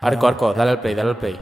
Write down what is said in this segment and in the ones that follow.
Arco, arco, dale al play, dale al play.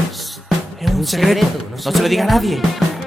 Es un secreto, no se lo diga a nadie.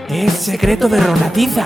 Es secreto de Ronatiza.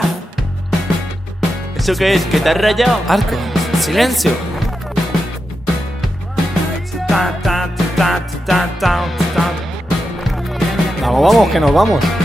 ¿Eso qué es? ¿Que te has rayado? Arco, silencio. Vamos, vamos, que nos vamos.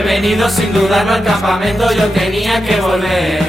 He venido sin dudarlo al campamento, yo tenía que volver.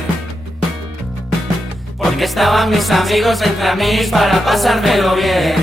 Porque estaban mis amigos entre amigos para pasármelo bien.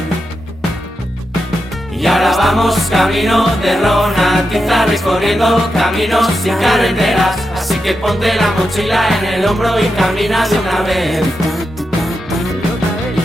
Y ahora vamos camino de Ronatiza, recorriendo caminos sin carreteras. Así que ponte la mochila en el hombro y camina de una vez.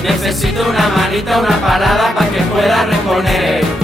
Necesito una manita, una parada para que pueda reponer.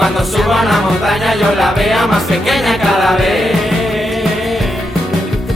Cuando suba la montaña yo la vea más pequeña cada vez.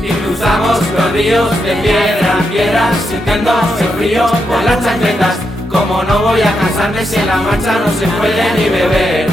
Y cruzamos los ríos de piedra en piedra, sintiendo el frío con las chancletas. Como no voy a cansarme si en la marcha no se puede ni beber.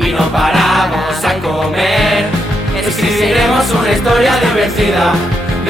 Y no paramos a comer. Escribiremos una historia divertida.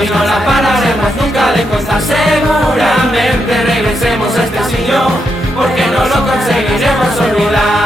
Y no la pararemos nunca de contar. Seguramente regresemos a este sillón. Porque no lo conseguiremos olvidar.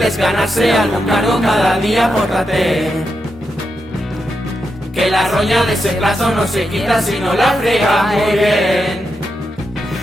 Qué fácil es ganarse algún cargo cada día, pórtate. Que la roña de ese plazo no se quita si no la friega muy bien.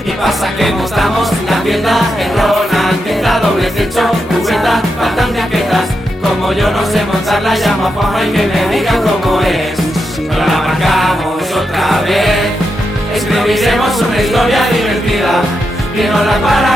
Y pasa que montamos la tienda en tienda doble techo, cubierta, faltan jaquetas. Como yo no sé montarla, llamo a Juanma y que me diga cómo es. No la marcamos otra vez, escribiremos una historia divertida. Y no la pararemos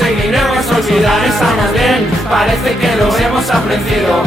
conseguiremos olvidar, estamos bien, parece que lo hemos aprendido.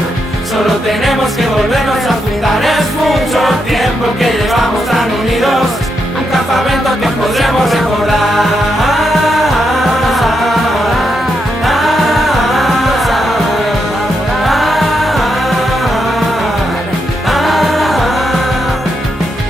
Solo tenemos que volvernos a juntar, es mucho tiempo que llevamos tan unidos. Un campamento que podremos recordar.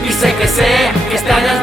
Y sé que este año es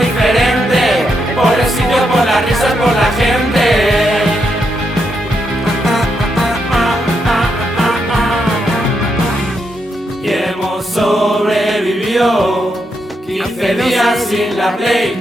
días sin la play.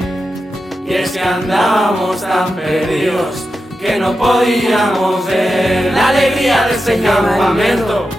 Y es que andábamos tan perdidos que no podíamos ver la alegría de ese campamento.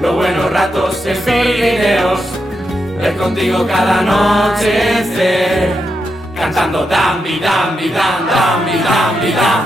Los buenos ratos en Pirineos, ver contigo cada noche cantando dambi, dambi, dam, dambi, dambi, dam.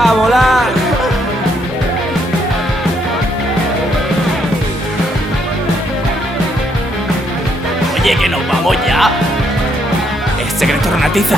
A volar. Oye, que nos vamos ya. Es secreto Ronatiza.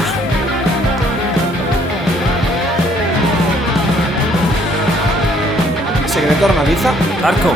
Secreto Ronatiza. Arco.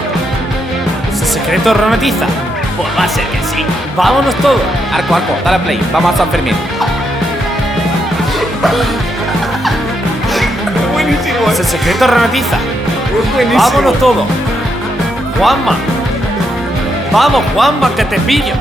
¿Es secreto Ronatiza? Pues va a ser que sí. Vámonos todos. Arco, arco, dale play, vamos a San Fermín. Es el secreto Ronatiza. Vámonos todos. Juanma. Vamos, Juanma, que te pillo.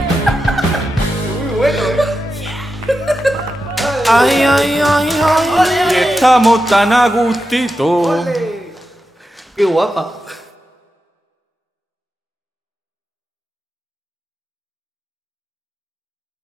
Ay, ay, ay, ay. Estamos tan a gustito. Qué guapa.